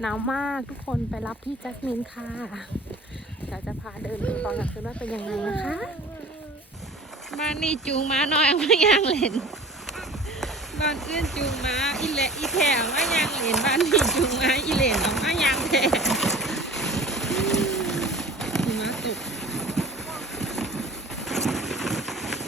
หนาวมากทุกคนไปรับพี่แจ็คมินค่ะเดี๋ยวจะพาเดินดูตอนกลางคืนว่าเป็นยังไงนะคะบ้านนี่จูงม้าน้อยเอามาย่างเล่นบ้านอื่นจูงม้าอีเละอีแถวมาย่างเล่นบ้านนี่จูงม้าอีเล่นเอามาย่างแทนหิมะตก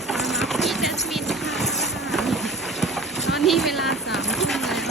มารับพี่แจสมินค่ะตอนนี้เวลาสามทุ่มแล้ว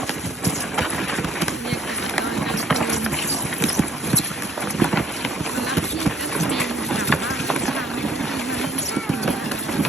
บรรยากาศตอนกลางคืนมารับพี่แจสมินกลับบ้านแล้วค่ะไม่ได้มา ทางกลับบ้านทาง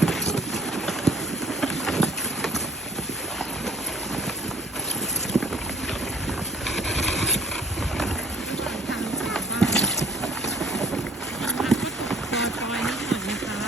ก็ตกปล่อยๆนิดหน่อยนะคะ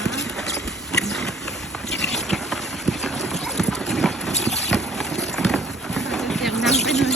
อาจจะเสียงดังไปหน่อย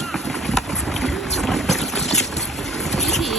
วิธี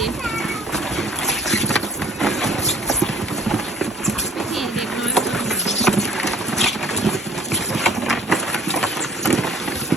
วิธีเด็กน้อยคนหนึ่ง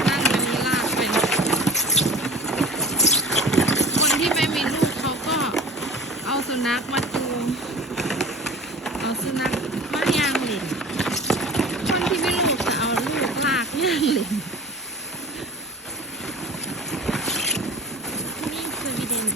นั่งมันมีลากเป็น คนที่ไม่มีลูกเขาก็เอาสุนัขมาจูง เอาสุนัขมายางเหล่นคนที่ไม่ลูกจะเอาลูกลากย่างเหล่นนี่สวีเดน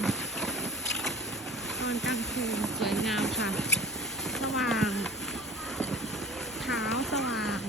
ตอนกลางคืนสวยงามค่ะ สว่างขาวสว่าง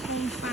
โคมไฟ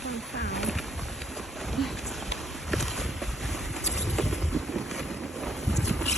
คนสาว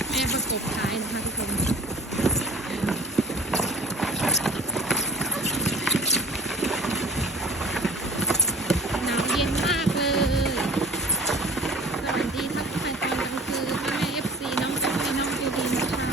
แม่ประกบท้ายนะคะทุกคนหนาวเย็นมากเลย สวัสดีทักทายตอนกลางคืนแม่เอฟซีน้องจุ้ยน้องจูดินนะคะ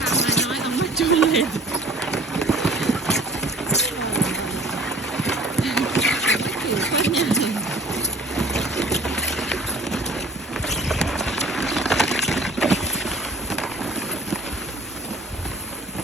พามาน้อยเอามาจุ้มเลย ถือคนใหญ่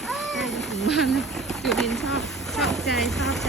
ใกล้จะถึงบ้านแล้วจูดินชอบ ชอบใจ ชอบใจ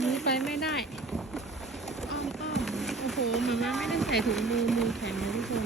มือไปไม่ได้อ้อมอ้อมโอ้โหมาม่าไม่ได้ใส่ถุงมือมือแข็งเลยทุกคน